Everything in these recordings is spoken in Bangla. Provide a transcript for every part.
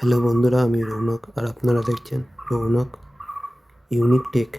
হ্যালো বন্ধুরা, আমি রৌনক আর আপনারা দেখছেন রৌনক ইউনিক টেক।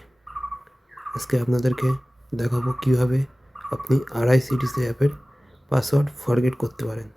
আজকে আপনাদেরকে দেখাবো কীভাবে আপনি আরআইসিটিসি অ্যাপের পাসওয়ার্ড ফরগেট করতে পারেন।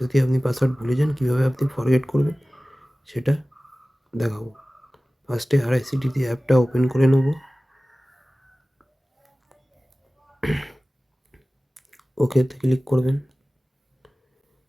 যদি আপনি পাসওয়ার্ড ভুলে যান, কীভাবে আপনি ফরগেট করবেন সেটা দেখাবো। ফার্স্টে আরআইসিটিসি অ্যাপটা ওপেন করে নেব। ওকেতে ক্লিক করবেন।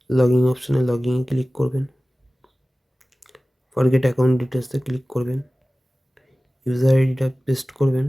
লগ ইন অপশানে লগ ইনে ক্লিক করবেন। ফরগেট অ্যাকাউন্ট ডিটেলসে ক্লিক করবেন ইউজার আইডিটা পেস্ট করবেন,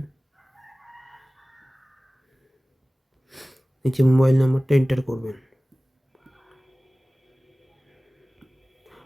নিচে মোবাইল নাম্বারটা এন্টার করবেন।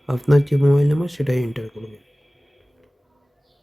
আপনার যে মোবাইল নাম্বার সেটাই এন্টার করবেন।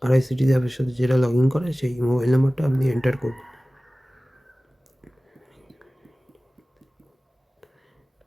আরআইসিটি অ্যাপের সাথে যেটা লগ ইন করে সেই মোবাইল নাম্বারটা আপনি এন্টার করবেন।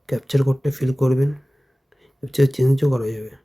ক্যাপচার কোডটা ফিল করবেন ক্যাপচার চেঞ্জও করা যাবে।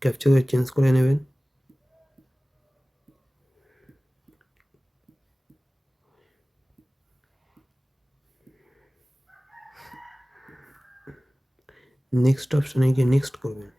ক্যাপচার চেঞ্জ করে নেবেন। নেক্সট অপশানে গিয়ে নেক্সট করবেন।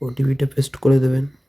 ওটিপিটা পেস্ট করে দেবেন।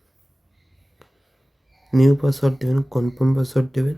নিউ পাসওয়ার্ড দেবেন কনফার্ম পাসওয়ার্ড দেবেন,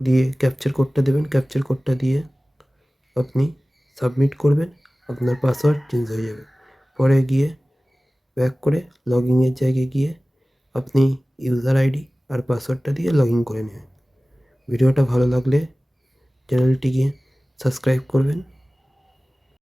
দিয়ে ক্যাপচার কোডটা দেবেন ক্যাপচার কোডটা দিয়ে আপনি সাবমিট করবেন, আপনার পাসওয়ার্ড চেঞ্জ হয়ে যাবে। পরে গিয়ে ব্যাক করে লগ ইনের জায়গায় গিয়ে আপনি ইউজার আইডি আর পাসওয়ার্ডটা দিয়ে লগ ইন করে নেবেন। ভিডিওটা ভালো লাগলে চ্যানেলটিকে সাবস্ক্রাইব করবেন।